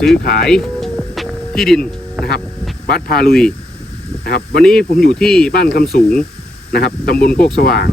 ซื้อขายที่ดินนะครับวัดพาลุยนะครับ วันนี้ผมอยู่ที่บ้านคำสูงนะครับตำบลโคกสว่าง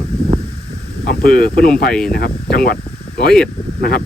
อำเภอพนมไพรนะครับ จังหวัดร้อยเอ็ดนะครับ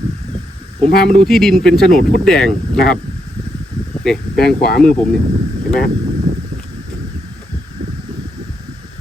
ผมพามาดูที่ดินเป็นโฉนดพุดแดงนะครับนี่แปลงขวามือผมเนี่ยเห็นไหม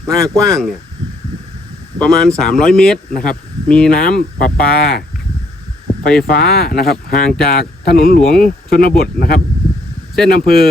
หน้ากว้างเนี่ย ประมาณ300เมตรนะครับ มีน้ำประปา ไฟฟ้านะครับ ห่างจากถนนหลวงชนบทนะครับ เส้นอำเภอ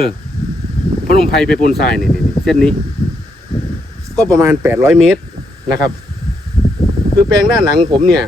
พนมไพรไปพนทรายเนี่ยเส้นนี้ ก็ประมาณ 800 เมตรนะครับ คือแปลงด้านหลังผมเนี่ย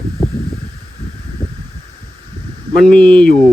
มันมีอยู่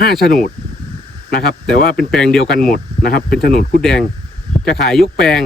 ห้าโฉนดนะครับ แต่ว่าเป็นแปลงเดียวกันหมดนะครับ เป็นโฉนดคุดแดง จะขายยกแปลง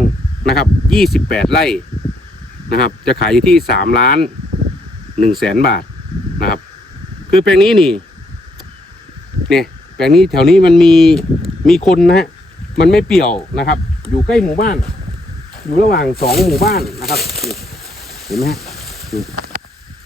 นะครับยี่สิบแปดไร่นะครับ จะขายอยู่ที่สามล้านหนึ่งแสนบาท นะครับ คือแปลงนี้นี่ เนี่ย แปลงนี้แถวนี้มันมีมีคนนะฮะมันไม่เปี่ยวนะครับ อยู่ใกล้หมู่บ้าน อยู่ระหว่างสองหมู่บ้านนะครับ เห็นไหมฮะ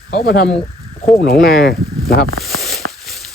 เขามาทำโคกหนองนานะครับ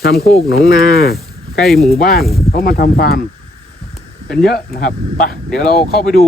ทำโคกหนองนา ใกล้หมู่บ้านเขามาทำฟาร์มกันเยอะนะครับไปะเดี๋ยวเราเข้าไปดู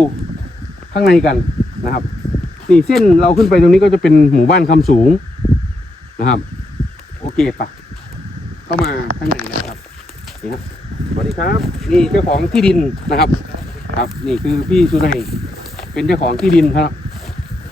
ข้างในกันนะครับ นี่เส้นเราขึ้นไปตรงนี้ก็จะเป็นหมู่บ้านคำสูงนะครับ เคปะเข้ามาข้างในนะครับนี่ครับสวัสดีครับ นี่เจ้าของที่ดินนะครับ ครับ นี่คือพี่สุนัยเป็นเจ้าของที่ดินครับ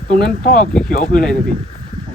ตรงนั้นท่อเขียวๆคืออะไรนะพี่ไอ้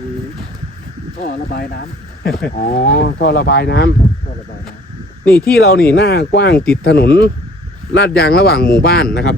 ท่อระบายน้ำอ๋อท่อระบายน้ำท่อระบายน้นี่ที่เรานี่หน้ากว้างติดถนนลาดยางระหว่างหมู่บ้านนะครับ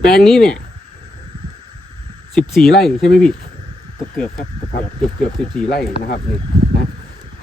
แปลงนี้เนี่ยสิบสี่ไร่ใช่ไหมพี่ำ เกือบๆครับเกือบครับเกือบเกือบสิบสี่ไร่นะครับนี่นะ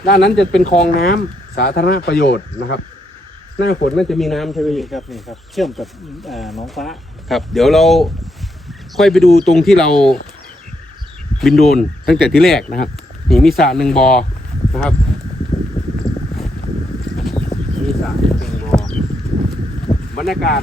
ด้านนั้นจะเป็นคลองน้ำสาธารณประโยชน์นะครับ หน้าฝนน่าจะมีน้ำใช่ไหมๆนี่พี่ครับนี่ครับ เชื่อมกับเอ่อหน้องฟ้าครับ เดี๋ยวเราค่อยไปดูตรงที่เราบินโดรนตั้งแต่ที่แรกนะครับนี่มีสระหนึ่งบอนะครับมีสระหนึ่งบอบรรยากาศ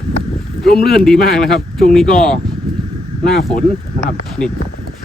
ร่มรื่นดีมากนะครับ ช่วงนี้ก็หน้าฝนนะครับนี่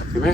เห็นไหม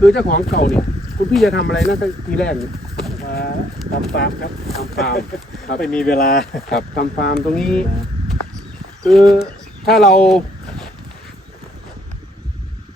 คือเจ้าของเก่าเนี่ย คุณพี่จะทำอะไรนะทีแรกเนี่ยมาทำฟาร์มครับทำฟาร์มครับไม่มีเวลาครับทำฟาร์มตรงนี้ คือถ้าเรา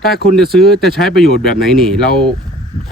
ถ้าคุณจะซื้อจะใช้ประโยชน์แบบไหนนี่ เรา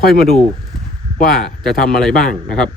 ค่อยมาดูว่าจะทำอะไรบ้างนะครับ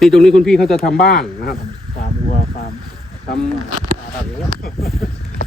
นี่ตรงนี้คุณพี่เขาจะทำบ้านนะครับฟาร์มวัวฟาร์มทำอาหมู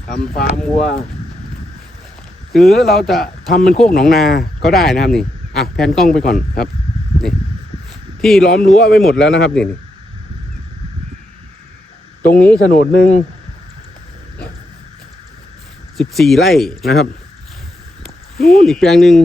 ทำฟาร์มวัว หรือเราจะทำเป็นโคกหนองนาก็ได้นะครับนี่อะแพนกล้องไปก่อนครับนี่ที่ล้อมรั้วไว้หมดแล้วนะครับนี่นี่ตรงนี้โฉนดหนึ่งสิบสี่ไร่นะครับนู่นอีกแปลงหนึ่ง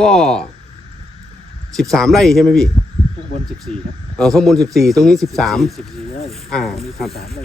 ก็สิบสามไร่ใช่ไหมพี่ข้างบนสิบสี่ครับเออข้างบนสิบสี่ตรงนี้สิบสามสิบสี่ไร่อ่าตรงนี้ครัสิบบสามไร่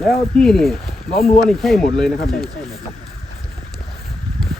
แล้วที่นี่ล้อมรั้วนี่ใช่หมดเลยนะครับใช่ใช่หมดเลย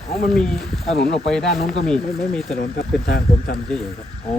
อ๋อมันมีถนนออกไปด้านนู้นก็มี ไม่ไม่มีถนนครับเป็นทางผมทำเฉยๆครับโอ้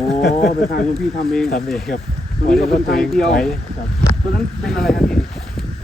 เป็นทางคุณพี่ทำเอง ทำเองครับตรงนี้ก็เป็นทางเดียว ไครับตัวนั้นเป็นอะไรครับพี่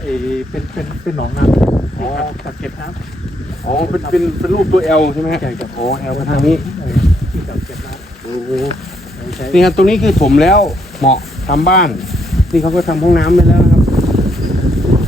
เออเป็นเป็นเป็นหนองน้อ๋อำกักเก็บน้ำอ๋อเป็นเป็นเป็นรูปตัว L ใช่ไหมฮะใช่ครับอ๋อ L มาทางนี้เออที่กักเก็บน้โอ้โหำใช้นี่ครับตรงนี้คือถมแล้วเหมาะทำบ้าน นี่เขาก็ทำห้องน้ำไว้แล้วนะครับ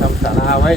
ทำศาลาไว้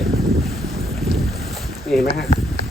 นี่เห็นไหมฮะ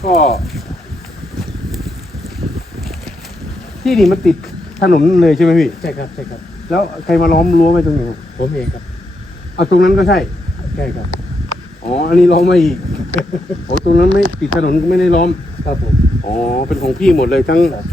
ก็ ที่นี่มันติดถนนเลยใช่ไหมพี่ ใช่ครับใช่ครับ แล้วใครมาล้อมรั้วไว้ตรงนี้ครับผมเองครับเอาตรงนั้นก็ใช่ใช่ครับ อ๋อ อันนี้ล้อมมาอีก โอ้ตรงนั้นไม่ติดถนนก็ไม่ได้ล้อม ครับผม อ๋อ เป็นของพี่หมดเลยทั้ง ครับ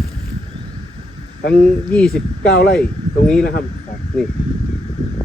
ทั้งยี่สิบเก้าไร่ตรงนี้นะครับ ครับ นี่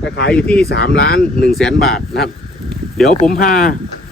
จะขายอยู่ที่สามล้านหนึ่งแสนบาทนะครับ เดี๋ยวผมพา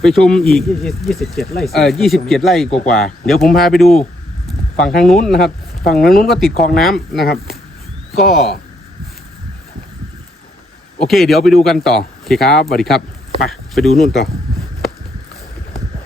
ไปชมอีก ยี่สิบยี่สิบเจ็ดไร่เอ่อยี่สิบเจ็ดไร่กว่าๆเดี๋ยวผมพาไปดูฝั่งทางนู้นนะครับ ฝั่งทางนู้นก็ติดคลองน้ำนะครับ ก็ โอเค เดี๋ยวไปดูกันต่อโอเคครับสวัสดีครับไปไปดูนู่นต่อ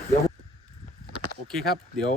เดี๋ยวโอเคครับ เดี๋ยว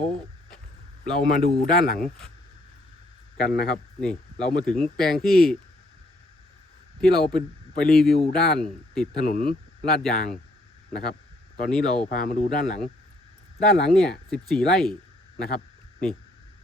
เรามาดูด้านหลังกันนะครับ นี่ เรามาถึงแปลงที่ ที่เราไปไปรีวิวด้านติดถนนลาดยางนะครับ ตอนนี้เราพามาดูด้านหลัง ด้านหลังเนี่ยสิบสี่ไร่นะครับ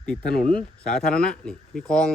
ติดถนนสาธารณะนี่มีคลอง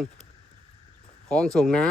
คลองส่งน้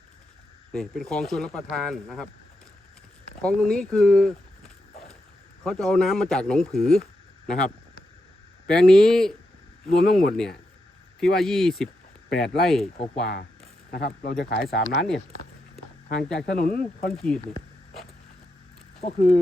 ำนี่เป็นคลองชลประทานนะครับคลองตรงนี้คือเขาจะเอาน้ำมาจากหนองผือนะครับ แปลงนี้รวมทั้งหมดเนี่ยที่ว่า 28 ไร่กว่าๆนะครับ เราจะขาย 3 ล้านเนี่ยห่างจากถนนคอนกรีตเนี่ยก็คือ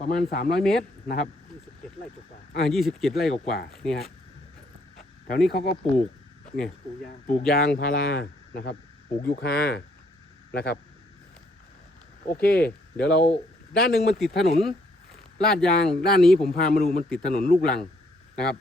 ประมาณ 300 เมตรนะครับยี่สิบเจ็ดไร่กว่าอ่า27ไร่กว่าๆนี่ฮะแถวนี้เขาก็ปลูกเนี่ยๆปลูกยางปลูกยางพารานะครับ ปลูกยูคานะครับ โอเค เดี๋ยวเราด้านหนึ่งมันติดถนนลาดยางด้านนี้ผมพามาดูมันติดถนนลูกลังนะครับ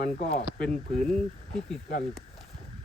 มันก็เป็นผืนที่ติดกัน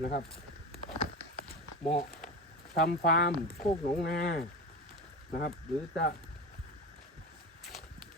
นะครับ เหมาะทำฟาร์มโคกหนองนานะครับ หรือจะ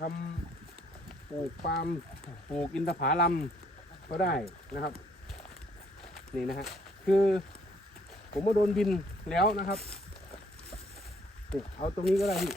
ทำปลูกปาล์มปลูกอินทผลัมก็ได้นะครับ นี่นะฮะคือผมมาโดนบินแล้วนะครับนี่เอาตรงนี้ก็ได้พี่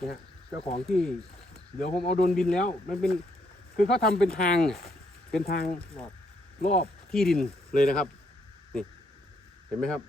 นี่ฮะเจ้าของที่เดี๋ยวผมเอาโดนบินแล้ว มันเป็นคือเขาทำเป็นทาง เป็นทางรอบรอบที่ดินเลยนะครับนี่เห็นไหมครับ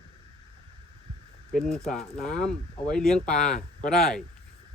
เป็นสระน้ำเอาไว้เลี้ยงปลาก็ได้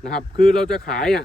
นะครับ คือเราจะขายอะ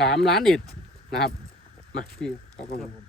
สามล้านเอ็ดนะครับมาพี่เอากล้องครับมาผม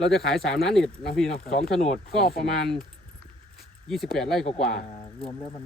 เราจะขายสามล้านเอ็ดนะพี่เนาะสองโฉนดก็ประมาณยี่สิบแปดไร่กว่าอ่รวมแล้วมัน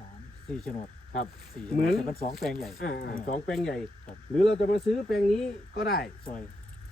สามสี่โฉนดๆครับสี่เหมือน แต่มันสองแปลงใหญ่อ่าอ่าสองแปลงใหญ่ครับหรือเราจะมาซื้อแปลงนี้ก็ได้ ซอย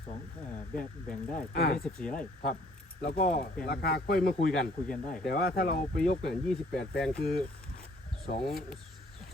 สองเอ่อแบ่งแบ่งได้อ่าตรงนี้สิบสี่ไร่ แล้วก็แปลง ราคาค่อยมาคุยกัน คุยกันได้แต่ว่าถ้าเราไปยกเนี่ยยี่สิบแปดแปลงคือสอง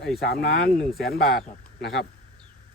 ไอ้สามล้านหนึ่งแสนบาทครับนะครับ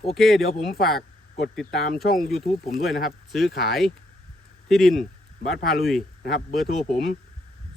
โอเค เดี๋ยวผมฝากกดติดตามช่อง YouTube ผมด้วยนะครับ ซื้อขายที่ดินบัตรพาลุยนะครับ เบอร์โทรผม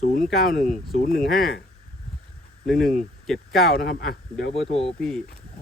0 9 1 0 1 5 1 1 7 9 นะครับอะเดี๋ยวเบอร์โทรพี่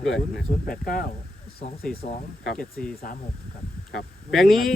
ด้วยนะ ศูนย์แปดเก้าสองสี่สองครับ เจ็ดสี่สามหกครับครับแปลงนี้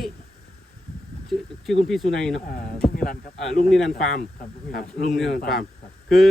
ชื่อชื่อคุณพี่สุนัยเนาะ อ่าลุงนิรันดร์ครับอ่าลุงนิรันดร์ฟาร์มครับครับลุงนิรันดร์ฟาร์ม ครับ คือ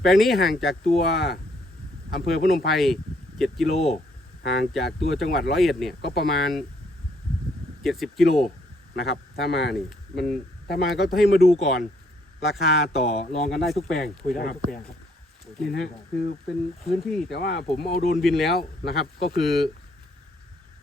แปลงนี้ห่างจากตัว อำเภอพนมไพร7กิโลห่างจากตัวจังหวัดร้อยเอ็ดเนี่ยก็ประมาณ 70กิโลนะครับ ถ้ามานี่มันถ้ามาก็ให้มาดูก่อน ราคาต่อรองกันได้ทุกแปลงคุยได้นะครับทุกแปลงครับนี่นะฮะคือเป็นพื้นที่แต่ว่าผมเอาโดรนบินแล้วนะครับ ก็คือ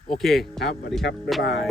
โอเคครับสวัสดีครับ บ๊ายบาย